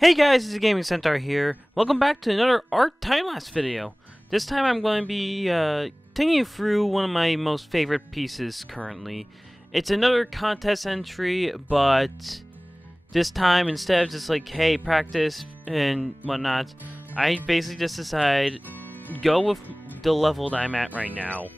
Hey guys, it's Gaming Centaur here. Welcome back to another art time-lapse video. This time I'm going to be uh, taking you through one of my most favorite pieces currently. It's another contest entry, but this time instead of just like, hey, practice and whatnot, I basically just decide go with the level that I'm at right now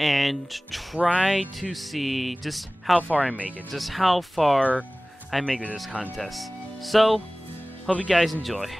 and try to see just how far I make it, just how far I make with this contest. So, Hope you guys enjoy.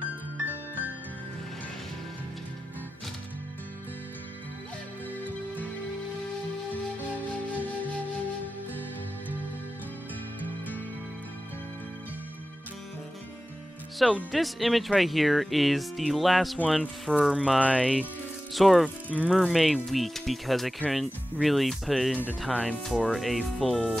So this image right here is the last one for my sort of mermaid week because I couldn't really put in the time for a full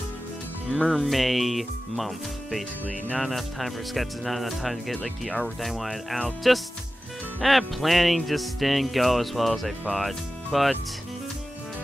mermaid month basically. Not enough time for sketches, not enough time to get like the artwork that I wanted out. Just eh, planning just didn't go as well as I thought. But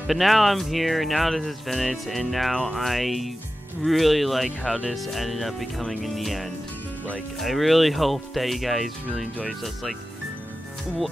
but now I'm here, now this is finished, and now I really like how this ended up becoming in the end. Like, I really hope that you guys really enjoy this. Like,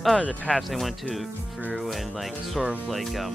uh, the paths I went to through and like sort of like um,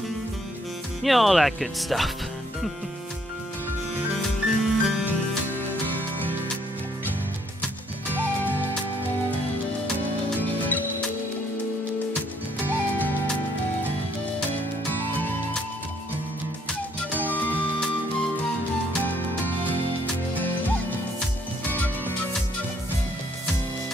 you know, all that good stuff.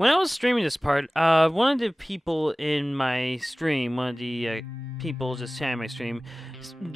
When I was streaming this part, uh, one of the people in my stream, one of the uh, people just chatting my stream,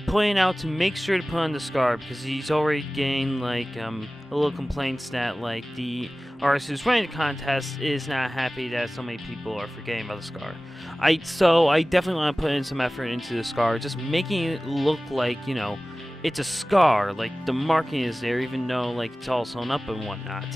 pointing out to make sure to put on the scar because he's already getting like um, a little complaints that like the artist who's running the contest is not happy that so many people are forgetting about the scar. I so I definitely want to put in some effort into the scar, just making it look like you know it's a scar, like the marking is there, even though like it's all sewn up and whatnot.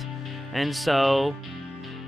And so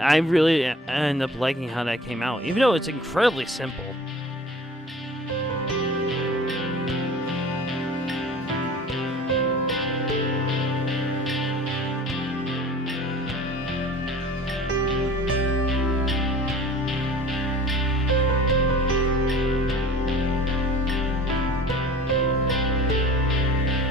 I really end up liking how that came out, even though it's incredibly simple.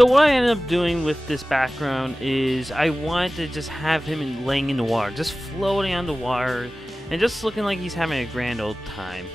So what I ended up doing with this background is I wanted to just have him laying in the water, just floating on the water, and just looking like he's having a grand old time.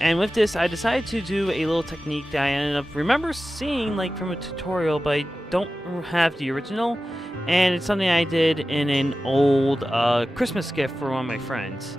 And with this, I decided to do a little technique that I ended up remember seeing like from a tutorial, but I don't have the original. And it's something I did in an old uh, Christmas gift for one of my friends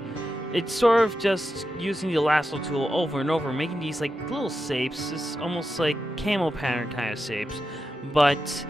it's sort of just using the lasso tool over and over, making these like little shapes. It's almost like camel pattern kind of shapes, but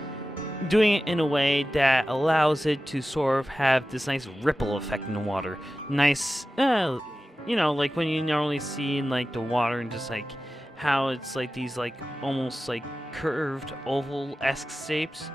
doing it in a way that allows it to sort of have this nice ripple effect in the water. Nice, uh, you know, like when you normally see in like the water and just like how it's like these like almost like curved oval-esque shapes.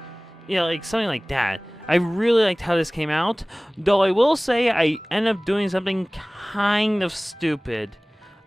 Yeah, like something like that. I really liked how this came out, though I will say I end up doing something kind of stupid.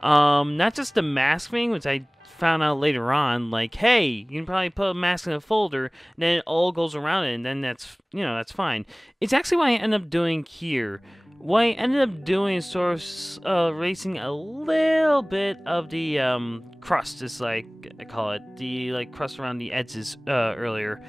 Um, not just the mask thing, which I found out later on, like, hey, you can probably put a mask in a folder, and then it all goes around it, and then that's, you know, that's fine. It's actually what I end up doing here. What I ended up doing is sort of uh, erasing a little bit of the um, crust, is like I call it, the like crust around the edges uh, earlier,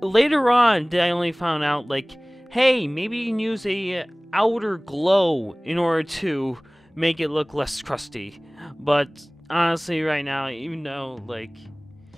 later on did I only found out like, hey, maybe you can use a uh, outer glow in order to make it look less crusty. But honestly, right now, even though like,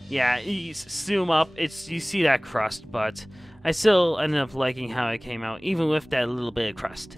yeah, you zoom up, it's you see that crust, but I still ended up liking how it came out, even with that little bit of crust.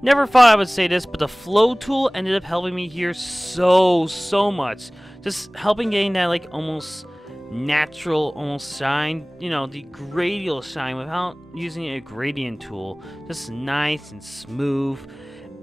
Never thought I would say this, but the flow tool ended up helping me here so, so much. Just helping getting that, like, almost natural, almost shine, you know, the gradial shine without using a gradient tool. Just nice and smooth.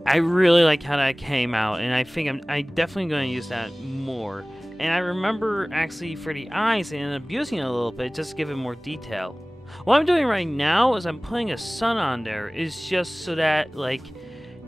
I really like how that came out, and I think I'm I definitely going to use that more. And I remember actually for the eyes, I ended up using it a little bit just to give it more detail. What I'm doing right now is I'm putting a sun on there. Is just so that, like,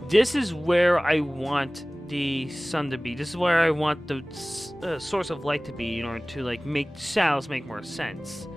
this is where I want the sun to be. This is where I want the uh, source of light to be in order to like make shadows make more sense.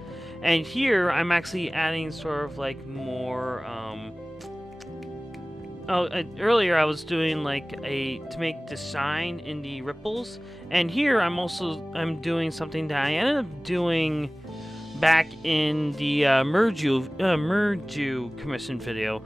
And here I'm actually adding sort of like more. Um, oh, uh, earlier I was doing like a to make the shine in the ripples, and here I'm also I'm doing something that I ended up doing back in the uh, Merju uh, Merju commission video.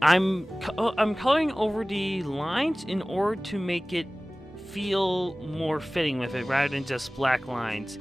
I'm uh, I'm coloring over the lines in order to make it feel more fitting with it rather than just black lines.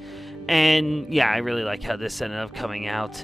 And yeah, I really like how this ended up coming out.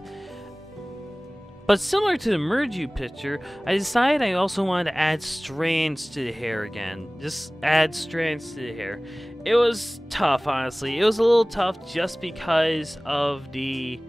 But similar to the Merju picture, I decided I also wanted to add strands to the hair again. Just add strands to the hair. It was tough, honestly. It was a little tough just because of the...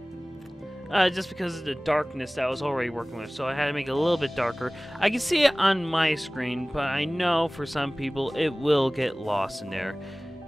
Uh, just because of the darkness that I was already working with, so I had to make it a little bit darker. I can see it on my screen, but I know for some people it will get lost in there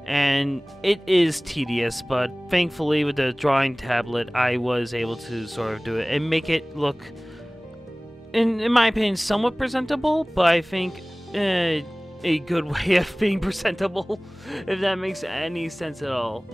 and it is tedious, but thankfully with the drawing tablet, I was able to sort of do it and make it look, in, in my opinion, somewhat presentable, but I think uh, a good way of being presentable, if that makes any sense at all.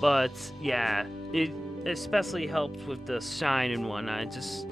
But yeah, it especially helps with the shine and whatnot. Just,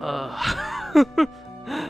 uh,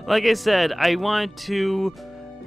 like I said, I want to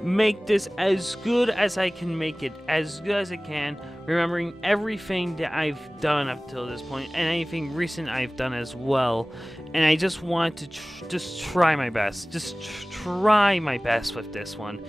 make this as good as I can make it, as good as I can, remembering everything that I've done up till this point, and anything recent I've done as well. And I just want to tr just try my best, just tr try my best with this one.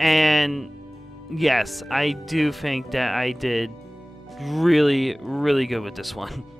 And yes, I do think that I did really, really good with this one.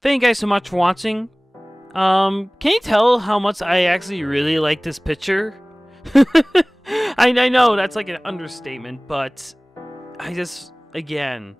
Thank you guys so much for watching. Um, can you tell how much I actually really like this picture? I, I know that's like an understatement, but I just, again,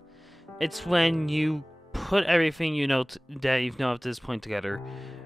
it's when you put everything you know that you've known at this point together,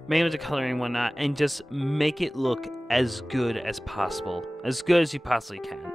mainly the coloring and whatnot, and just make it look as good as possible, as good as you possibly can.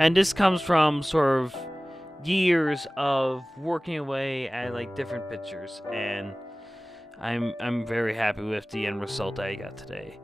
And this comes from sort of years of working away at like different pictures and I'm I'm very happy with the end result I got today.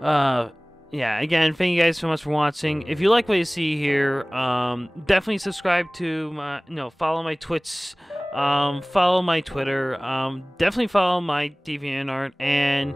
Uh yeah, again, thank you guys so much for watching. If you like what you see here, um, definitely subscribe to my, no, follow my Twitch, um, follow my Twitter, um, definitely follow my DeviantArt, and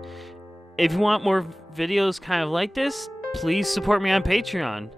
if you want more videos kind of like this, please support me on Patreon.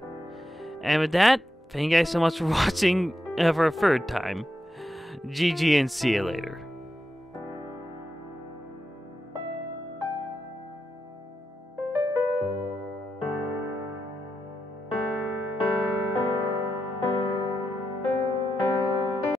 And with that, thank you guys so much for watching, for a third time. GG and see you later.